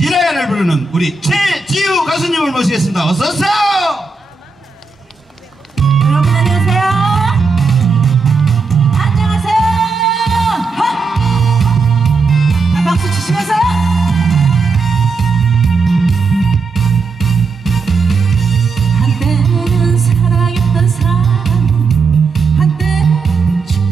지라야를 부르는 우리 최지우 가수님을 모시겠습니다. 어서 오세요.